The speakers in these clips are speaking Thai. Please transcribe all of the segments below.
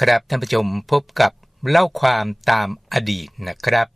ครับท่านผู้ชมพบกับเล่าความตามอดีตนะครับ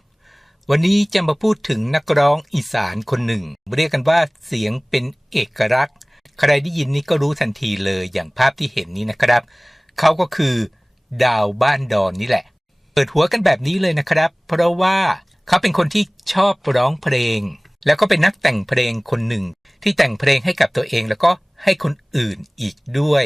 วันนี้จะมาพูดถึงนักร้องอีสานคนหนึ่ง เรียกกันว่าเสียงเป็นเอกลักษณ์ ใครได้ยินนี้ก็รู้ทันทีเลยอย่างภาพที่เห็นนี้นะครับ เขาก็คือดาวบ้านดอนนี่แหละ เปิดหัวกันแบบนี้เลยนะครับ เพราะว่าเขาเป็นคนที่ชอบร้องเพลง แล้วก็เป็นนักแต่งเพลงคนหนึ่ง ที่แต่งเพลงให้กับตัวเองแล้วก็ให้คนอื่นอีกด้วย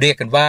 เรียกกันว่า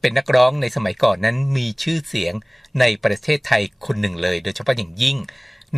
เป็นนักร้องในสมัยก่อนนั้นมีชื่อเสียงในประเทศไทยคนหนึ่งเลย โดยเฉพาะอย่างยิ่ง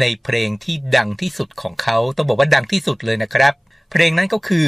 ในเพลงที่ดังที่สุดของเขาต้องบอกว่าดังที่สุดเลยนะครับ เพลงนั้นก็คือ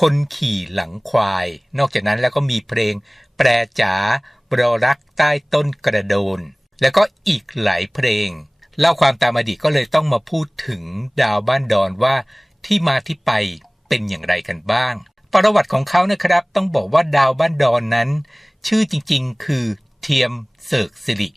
คนขี่หลังควาย นอกจากนั้นแล้วก็มีเพลง แปรจ๋าบรอรักใต้ต้นกระโดน แล้วก็อีกหลายเพลง เล่าความตามอดีตก็เลยต้องมาพูดถึงดาวบ้านดอนว่าที่มาที่ไปเป็นอย่างไรกันบ้าง ประวัติของเขานะครับต้องบอกว่าดาวบ้านดอนนั้น ชื่อจริงๆ คือเทียมเสิร์กสิริ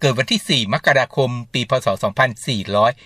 เกิดวันที่ 4 มกราคม ปี พศ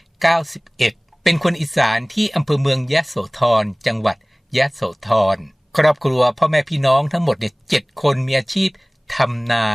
2491 เป็นคนอีสานที่อำเภอเมืองยะโสธร จังหวัดยะโสธร ครอบครัวพ่อแม่พี่น้องทั้งหมดเนี่ยเจ็ดคนมีอาชีพทำนา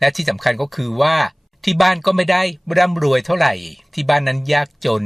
และที่สำคัญก็คือว่าที่บ้านก็ไม่ได้ร่ำรวยเท่าไหร่ ที่บ้านนั้นยากจน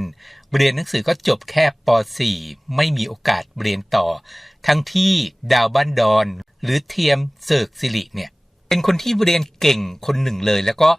เรียนหนังสือก็จบแค่ป .4 ไม่มีโอกาสเรียนต่อ ทั้งที่ดาวบ้านดอน หรือเทียมเสิร์กสิริเนี่ยเป็นคนที่เรียนเก่งคนหนึ่งเลย แล้วก็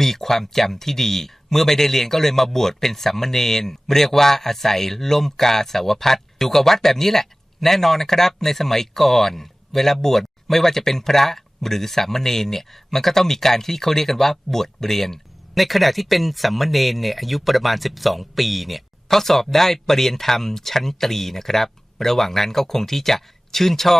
มีความจำที่ดี เมื่อไม่ได้เรียนก็เลยมาบวชเป็นสัมมเนนเรียกว่าอาศัยล่มกาสาวพัดอยู่กับวัดแบบนี้แหละ แน่นอนนะครับในสมัยก่อน เวลาบวชไม่ว่าจะเป็นพระหรือสามเณรเนี่ยมันก็ต้องมีการที่เขาเรียกกันว่าบวชเรียน ในขณะที่เป็นสามเณรเนี่ยอายุประมาณ 12 ปีเนี่ยเขาสอบได้ปรริญญาธรรมชั้นตรีนะครับ ระหว่างนั้นก็คงที่จะ ชื่นชอ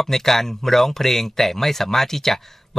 บในการร้องเพลงแต่ไม่สามารถที่จะ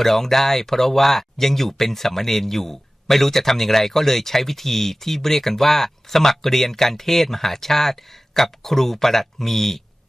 ร้องได้ เพราะว่ายังอยู่เป็นสามเณรอยู่ ไม่รู้จะทำอย่างไรก็เลยใช้วิธีที่เรียกกันว่า สมัครเรียนการเทศมหาชาติ กับครูประหลัดมี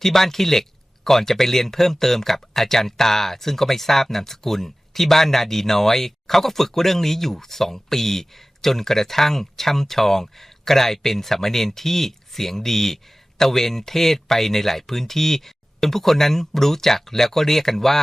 ที่บ้านขี้เหล็กก่อนจะไปเรียนเพิ่มเติมกับอาจารย์ตา ซึ่งก็ไม่ทราบนามสกุล ที่บ้านนาดีน้อย เขาก็ฝึกเรื่องนี้อยู่สองปี จนกระทั่งช่ำชอง กลายเป็นสามเณรที่เสียงดี ตะเวนเทศไปในหลายพื้นที่ นผู้คนนั้นรู้จักแล้วก็เรียกกันว่า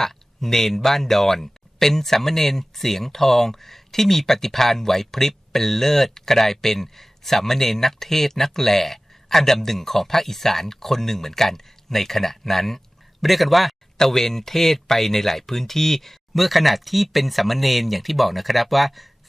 เนนบ้านดอน เป็นสามเณรเสียงทอง ที่มีปฏิภาณไหวพริบเป็นเลิศกลายเป็นสามเณรนักเทศนักแหล่อันดับหนึ่งของภาคอีสานคนหนึ่งเหมือนกันในขณะนั้นเรียกกันว่าตะเวนเทศไปในหลายพื้นที่ เมื่อขนาดที่เป็นสามเณรอย่างที่บอกนะครับว่า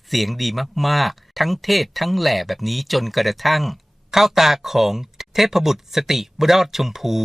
เสียงดีมากๆ ทั้งเทศทั้งแหล่แบบนี้จนกระทั่ง เข้าตาของเทพบุตรสติบรอดชมพู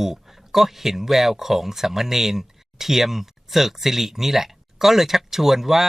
ก็เห็นแววของสามเณรเทียมเสิร์กสิรินี่แหละ ก็เลยชักชวนว่า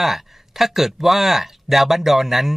ถ้าเกิดว่าดาวบ้านดอนนั้น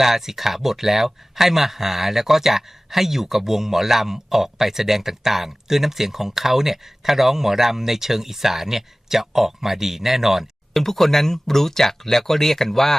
ลาสิกขาบทแล้วให้มาหาแล้วก็จะให้อยู่กับวงหมอลำออกไปแสดงต่างๆ ด้วยน้ำเสียงของเขาเนี่ยถ้าร้องหมอลำในเชิงอีสานเนี่ยจะออกมาดีแน่นอนจนผู้คนนั้นรู้จักแล้วก็เรียกกันว่า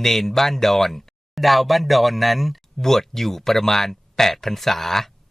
เนนบ้านดอน ดาวบ้านดอนนั้นบวชอยู่ประมาณ8พรรษา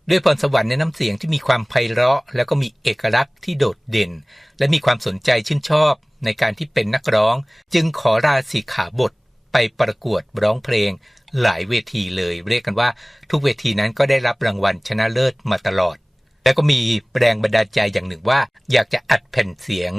ด้วยพรสวรรค์ในน้ำเสียงที่มีความไพเราะ แล้วก็มีเอกลักษณ์ที่โดดเด่น และมีความสนใจชื่นชอบในการที่เป็นนักร้อง จึงขอราสิกขาบทไปประกวดร้องเพลงหลายเวทีเลย เรียกกันว่าทุกเวทีนั้นก็ได้รับรางวัลชนะเลิศมาตลอด แล้วก็มีแรงบันดาลใจอย่างหนึ่งว่า อยากจะอัดแผ่นเสียง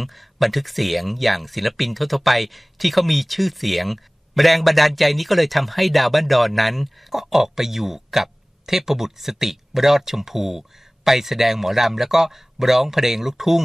บันทึกเสียงอย่างศิลปินทั่วไป ที่เขามีชื่อเสียง แรงบันดาลใจนี้ก็เลยทำให้ดาวบ้านดอนนั้น ก็ออกไปอยู่กับ เทพบุตรสติรอดชมพู ไปแสดงหมอลำแล้วก็ร้องเพลงลูกทุ่ง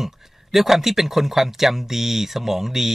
ด้วยความที่เป็นคนความจำดี สมองดี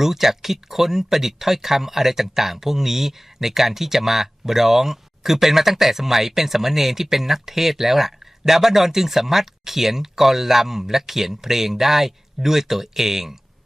รู้จักคิดค้นประดิษฐ์ถ้อยคำอะไรต่างๆ พวกนี้ในการที่จะมาร้อง คือเป็นมาตั้งแต่สมัยเป็นสมณเณรที่เป็นนักเทศแล้วล่ะ ดาวบ้านดอนจึงสามารถเขียนกรลำและเขียนเพลงได้ด้วยตัวเอง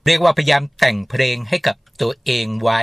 เรียกว่าพยายามแต่งเพลงให้กับตัวเองไว้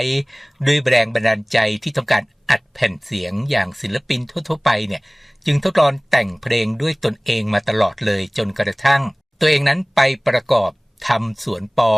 ด้วยแรงบันดาลใจที่ต้องการ อัดแผ่นเสียงอย่างศิลปินทั่วๆไปเนี่ยจึงทดลองแต่งเพลงด้วยตนเองมาตลอดเลยจนกระทั่ง ตัวเองนั้นไปประกอบทำสวนปอ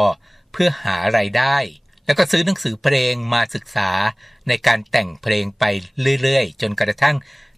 เพื่อหาไรายได้ แล้วก็ซื้อหนังสือเพลงมาศึกษาในการแต่งเพลงไปเรื่อยๆ จนกระทั่ง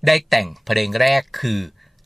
ได้แต่งเพลงแรกคือ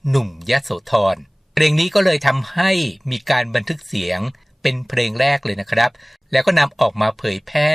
หนุ่มยโสธรเพลงนี้ก็เลยทำให้มีการบันทึกเสียงเป็นเพลงแรกเลยนะครับ แล้วก็นำออกมาเผยแพร่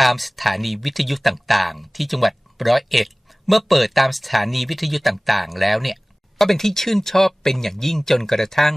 ตามสถานีวิทยุต่างๆ ที่จังหวัด ร้อยเอ็ดเมื่อเปิดตามสถานีวิทยุต่างๆ แล้วเนี่ย ก็เป็นที่ชื่นชอบเป็นอย่างยิ่งจนกระทั่ง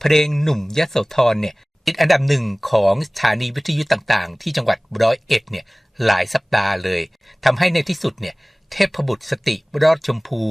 เพลงหนุ่มยโสธรเนี่ยติดอันดับหนึ่งของสถานีวิทยุต่างๆ ที่จังหวัดร้อยเอ็ดเนี่ยหลายสัปดาห์เลยทำให้ในที่สุดเนี่ยเทพบุตรสติรอดชมพู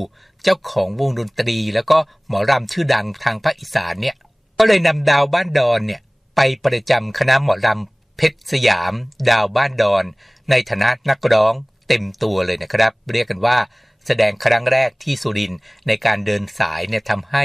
เจ้าของวงดนตรี แล้วก็หมอรำชื่อดังทางภาคอีสานเนี่ยก็เลยนำดาวบ้านดอนเนี่ยไปประจำคณะหมอรำเพชรสยาม ดาวบ้านดอน ในฐานะนักร้อง เต็มตัวเลยนะครับ เรียกกันว่าแสดงครั้งแรกที่สุรินทในการเดินสายเนี่ยทำให้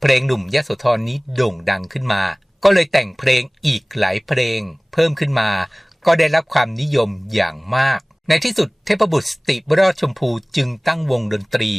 เพลงหนุ่มยโสธรนี้โด่งดังขึ้นมา ก็เลยแต่งเพลงอีกหลายเพลง เพิ่มขึ้นมา ก็ได้รับความนิยมอย่างมาก ในที่สุดเทพบุตรสติบรอดชมพูจึงตั้งวงดนตรี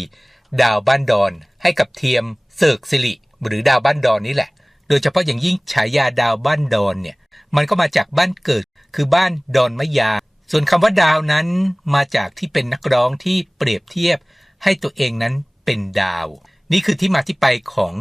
ดาวบ้านดอนให้กับเทียมเสกสิริหรือดาวบ้านดอนนี่แหละ โดยเฉพาะอย่างยิ่งฉายาดาวบ้านดอนเนี่ยมันก็มาจากบ้านเกิดคือบ้านดอนมะยา ส่วนคำว่าดาวนั้นมาจากที่เป็นนักร้องที่เปรียบเทียบให้ตัวเองนั้นเป็นดาว นี่คือที่มาที่ไปของ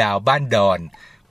ดาวบ้านดอน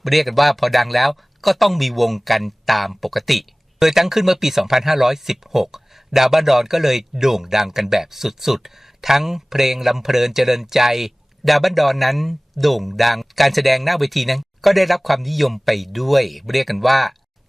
เรียกกันว่าพอดังแล้วก็ต้องมีวงกันตามปกติ โดยตั้งขึ้นเมื่อปี 2516 ดาวบ้านดอนก็เลยโด่งดังกันแบบสุดๆ ทั้งเพลงลำเพลินเจริญใจ ดาวบ้านดอนนั้นโด่งดัง การแสดงหน้าเวทีนั้น ก็ได้รับความนิยมไปด้วย เรียกกันว่า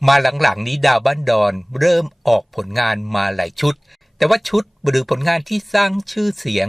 มาหลังๆนี้ดาวบ้านดอนเริ่มออกผลงานมาหลายชุด แต่ว่าชุดหรือผลงานที่สร้างชื่อเสียง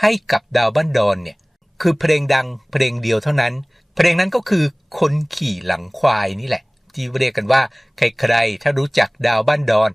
ให้กับดาวบ้านดอนเนี่ยคือเพลงดังเพลงเดียวเท่านั้น เพลงนั้นก็คือคนขี่หลังควายนี่แหละ ที่เรียกกันว่าใครๆถ้ารู้จักดาวบ้านดอน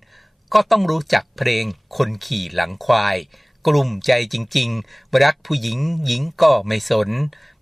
ก็ต้องรู้จักเพลงคนขี่หลังควาย กลุ่มใจจริงๆ รักผู้หญิงหญิงก็ไม่สน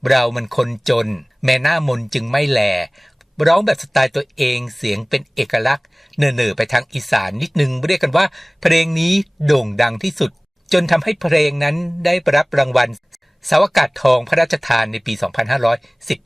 เรามันคนจน แม่หน้ามนจึงไม่แล ร้องแบบสไตล์ตัวเองเสียงเป็นเอกลักษณ์เน่อๆไปทางอีสานนิดนึงเรียกกันว่า เพลงนี้โด่งดังที่สุด จนทำให้เพลงนั้นได้รับรางวัลสาวกาศทองพระราชทานในปี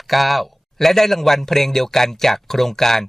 2519 และได้รางวัลเพลงเดียวกันจากโครงการ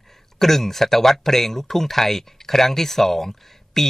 กลึงศตวรรษเพลงลูกทุ่งไทย ครั้งที่2ปี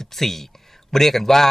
2534 เรียกกันว่า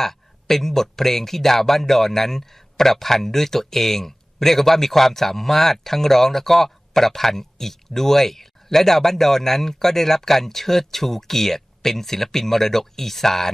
เป็นบทเพลงที่ดาวบ้านดอนนั้น ประพันธ์ด้วยตัวเอง เรียกกันว่ามีความสามารถทั้งร้องแล้วก็ ประพันธ์อีกด้วย และดาวบ้านดอนนั้นก็ได้รับการเชิดชูเกียรติ เป็นศิลปินมรดกอีสาน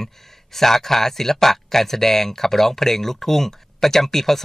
สาขาศิลปะการแสดงขับร้องเพลงลูกทุ่ง ประจำปีพศ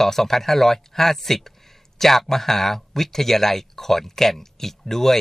2550 จากมหาวิทยาลัยขอนแก่นอีกด้วย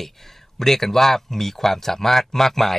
เรียกกันว่ามีความสามารถมากมาย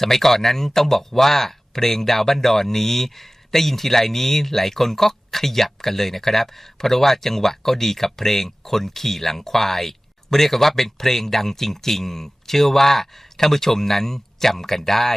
สมัยก่อนนั้นต้องบอกว่าเพลงดาวบ้านดอนนี้ได้ยินทีไรนี้หลายคนก็ขยับกันเลยนะครับ เพราะว่าจังหวะก็ดีกับเพลงคนขี่หลังควาย เรียกกันว่าเป็นเพลงดังจริง ๆ เชื่อว่าท่านผู้ชมนั้นจำกันได้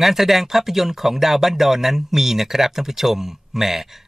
งานแสดงภาพยนตร์ของดาวบ้านดอนนั้นมีนะครับท่านผู้ชมแหม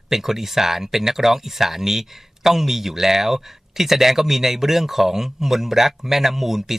เป็นคนอีสานเป็นนักร้องอีสานนี้ต้องมีอยู่แล้ว ที่แสดงก็มีในเรื่องของมนรักแม่น้ำมูลปี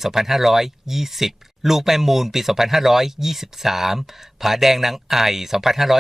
2520 ลูกแม่มูลปี 2523 ผาแดงนางไอ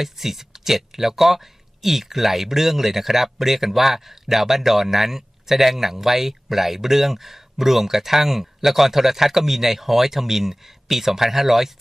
2547 แล้วก็อีกหลายเรื่องเลยนะครับ เรียกกันว่าดาวบ้านดอนนั้น แสดงหนังไว้หลายเรื่อง รวมกระทั่ง ละครโทรทัศน์ก็มีในฮ้อยทมิน ปี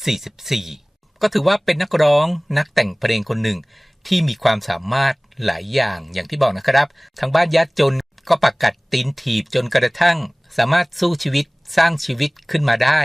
2544 ก็ถือว่าเป็นนักร้องนักแต่งเพลงคนหนึ่ง ที่มีความสามารถหลายอย่างอย่างที่บอกนะครับ ทางบ้านยัดจนก็ปักกัดตีนถีบจนกระทั่ง สามารถสู้ชีวิตสร้างชีวิตขึ้นมาได้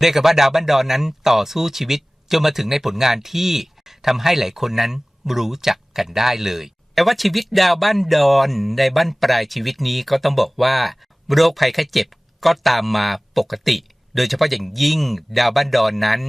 เรียกว่าดาวบ้านดอนนั้นต่อสู้ชีวิตจนมาถึงในผลงานที่ทำให้หลายคนนั้นรู้จักกันได้เลยแต่ว่าชีวิตดาวบ้านดอนในบ้านปลายชีวิตนี้ก็ต้องบอกว่า โรคภัยไข้เจ็บก็ตามมาปกติ โดยเฉพาะอย่างยิ่งดาวบ้านดอนนั้น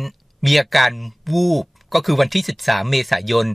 มีอาการวูบก็คือวันที่ 13 เมษายน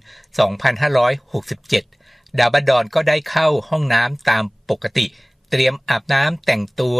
2567 ดาวบ้านดอนก็ได้เข้าห้องน้ำตามปกติ เตรียมอาบน้ำแต่งตัว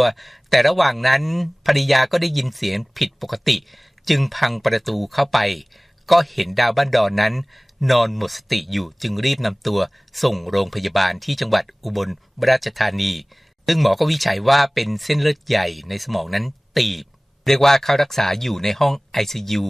แต่ระหว่างนั้นภรรยาก็ได้ยินเสียงผิดปกติ จึงพังประตูเข้าไป ก็เห็นดาวบ้านดอนนั้นนอนหมดสติอยู่จึงรีบนำตัวส่งโรงพยาบาลที่จังหวัดอุบลราชธานี ซึ่งหมอก็วิจัยว่าเป็นเส้นเลือดใหญ่ในสมองนั้นตีบ เรียกว่าเข้ารักษาอยู่ในห้อง ICU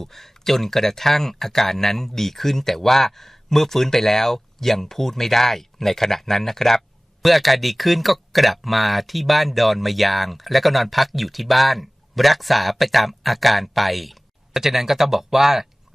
จนกระทั่งอาการนั้นดีขึ้น แต่ว่าเมื่อฟื้นไปแล้วยังพูดไม่ได้ในขณะนั้นนะครับ เมื่ออาการดีขึ้นก็กลับมาที่บ้านดอนมายาง และก็นอนพักอยู่ที่บ้าน รักษาไปตามอาการไป เพราะฉะนั้นก็ต้องบอกว่า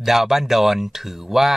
ดาวบ้านดอนถือว่า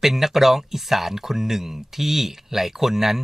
เป็นนักร้องอีสานคนหนึ่งที่หลายคนนั้น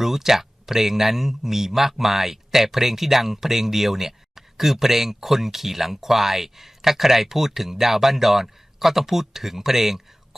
รู้จัก เพลงนั้นมีมากมาย แต่เพลงที่ดังเพลงเดียวเนี่ยคือเพลงคนขี่หลังควาย ถ้าใครพูดถึงดาวบ้านดอน ก็ต้องพูดถึงเพลง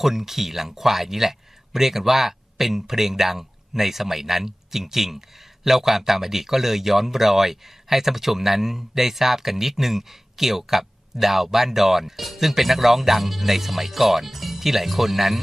คนขี่หลังควายนี่แหละ เรียกกันว่าเป็นเพลงดังในสมัยนั้นจริงๆแล้วความตามอดีตก็เลยย้อนรอย ให้ท่านผู้ชมนั้นได้ทราบกันนิดนึงเกี่ยวกับดาวบ้านดอน ซึ่งเป็นนักร้องดังในสมัยก่อน ที่หลายคนนั้น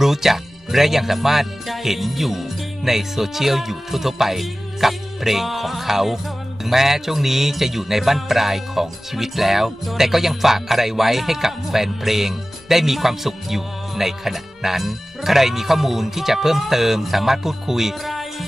รู้จักและยังสามารถเห็นอยู่ ในโซเชียลอยู่ทั่วๆไปกับเพลงของเขาถึงแม้ช่วงนี้จะอยู่ในบ้านปลายของชีวิตแล้ว แต่ก็ยังฝากอะไรไว้ให้กับแฟนเพลง ได้มีความสุขอยู่ในขณะนั้น ใครมีข้อมูลที่จะเพิ่มเติมสามารถพูดคุย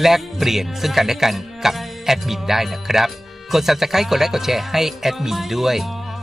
แลกเปลี่ยนซึ่งกันและกันกับแอดมินได้นะครับ กด subscribe กดไลค์กดแชร์ให้แอดมินด้วย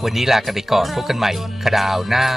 วันนี้ลากันไปก่อนพบกันใหม่คราวหน้า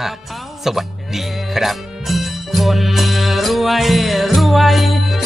สวัสดีครับ คนรวยรวย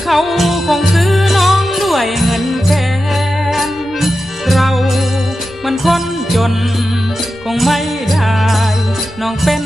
เขาคงซื้อน้องด้วยเงินแพงเรามันคนจน คงไม่ได้ น้องเป็น